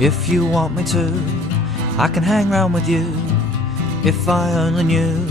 If you want me to, I can hang round with you. If I only knew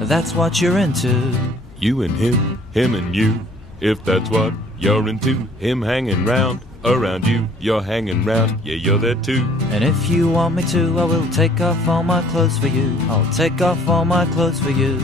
that's what you're into. You and him, him and you. If that's what you're into, him hanging round, around you, you're hanging round, yeah, you're there too. And if you want me to, I will take off all my clothes for you. I'll take off all my clothes for you.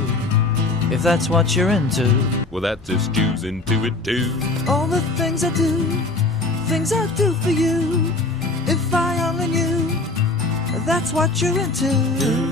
If that's what you're into. Well, that's if Stu's into it too. All the things I do, things I do for you. That's what you're into.